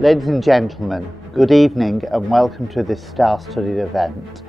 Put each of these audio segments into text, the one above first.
Ladies and gentlemen, good evening and welcome to this star-studded event.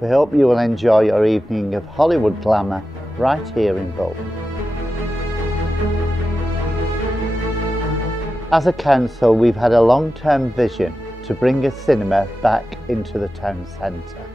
We hope you will enjoy your evening of Hollywood glamour right here in Bolton. As a council, we've had a long-term vision to bring a cinema back into the town centre.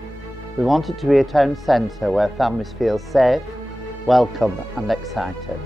We want it to be a town centre where families feel safe, welcome and excited.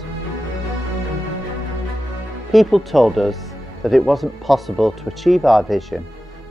People told us that it wasn't possible to achieve our vision,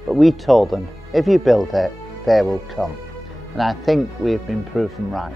but we told them, if you build it, they will come. And I think we've been proven right.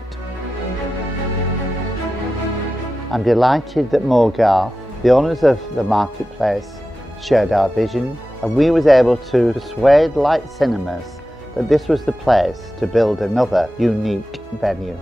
I'm delighted that Moorgarth, the owners of the marketplace, shared our vision and we was able to persuade Light Cinemas that this was the place to build another unique venue.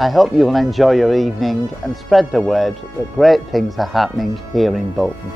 I hope you will enjoy your evening and spread the word that great things are happening here in Bolton.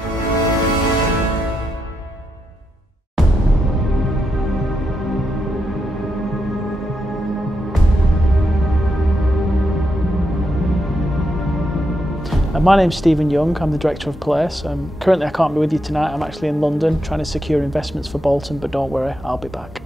Uh, my name's Stephen Young, I'm the Director of Place. Um, currently I can't be with you tonight, I'm actually in London trying to secure investments for Bolton, but don't worry, I'll be back.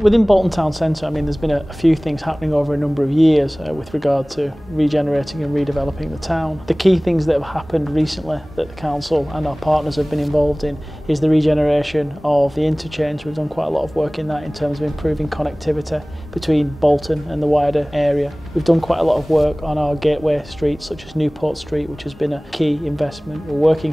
Within Bolton Town Centre, I mean, there's been a, a few things happening over a number of years uh, with regard to regenerating and redeveloping the town. The key things that have happened recently that the council and our partners have been involved in is the regeneration of the interchange. We've done quite a lot of work in that in terms of improving connectivity between Bolton and the wider area. We've done quite a lot of work on our gateway streets, such as Newport Street, which has been a key investment. We're working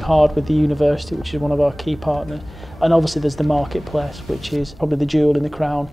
hard with the university, which is one of our key partners. And obviously there's the marketplace, which is probably the jewel in the crown.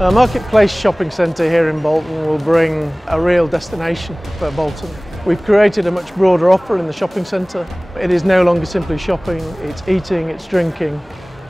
A Marketplace shopping centre here in Bolton will bring a real destination for Bolton. We've created a much broader offer in the shopping centre. It is no longer simply shopping, it's eating, it's drinking,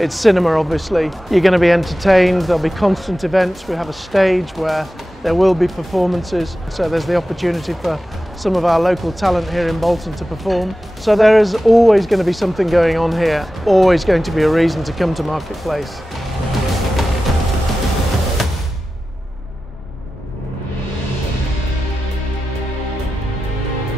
it's cinema obviously. You're going to be entertained, there'll be constant events, we have a stage where there will be performances, so there's the opportunity for some of our local talent here in Bolton to perform. So there is always going to be something going on here, always going to be a reason to come to Marketplace.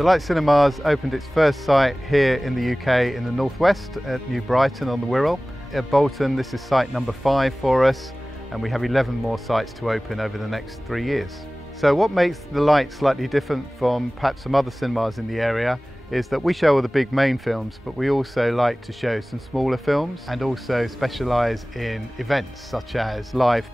The Light Cinemas opened its first site here in the UK in the northwest at New Brighton on the Wirral. At Bolton this is site number five for us and we have 11 more sites to open over the next three years. So what makes the Light slightly different from perhaps some other cinemas in the area is that we show all the big main films but we also like to show some smaller films and also specialise in events such as live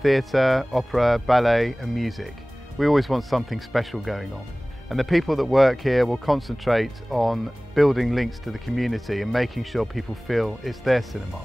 theatre, opera, ballet and music. We always want something special going on. And the people that work here will concentrate on building links to the community and making sure people feel it's their cinema.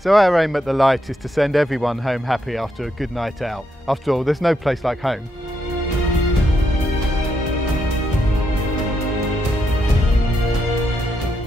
So our aim at The Light is to send everyone home happy after a good night out. After all, there's no place like home.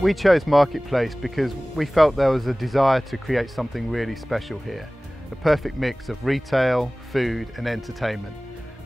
We chose Marketplace because we felt there was a desire to create something really special here. A perfect mix of retail, food and entertainment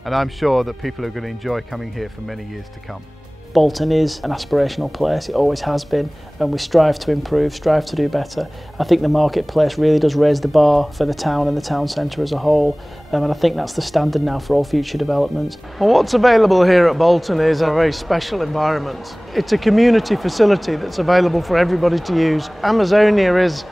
and I'm sure that people are going to enjoy coming here for many years to come. Bolton is an aspirational place, it always has been, and we strive to improve, strive to do better. I think the marketplace really does raise the bar for the town and the town centre as a whole, um, and I think that's the standard now for all future developments. Well, what's available here at Bolton is a very special environment. It's a community facility that's available for everybody to use. Amazonia is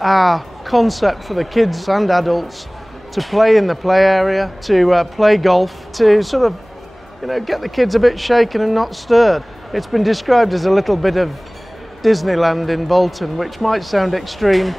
our concept for the kids and adults to play in the play area, to uh, play golf, to sort of, you know, get the kids a bit shaken and not stirred. It's been described as a little bit of Disneyland in Bolton, which might sound extreme,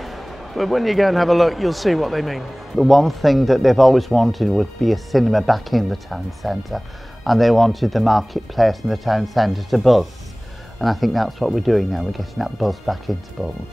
but when you go and have a look, you'll see what they mean. The one thing that they've always wanted would be a cinema back in the town centre, and they wanted the marketplace and the town centre to buzz. And I think that's what we're doing now, we're getting that buzz back into Bolton.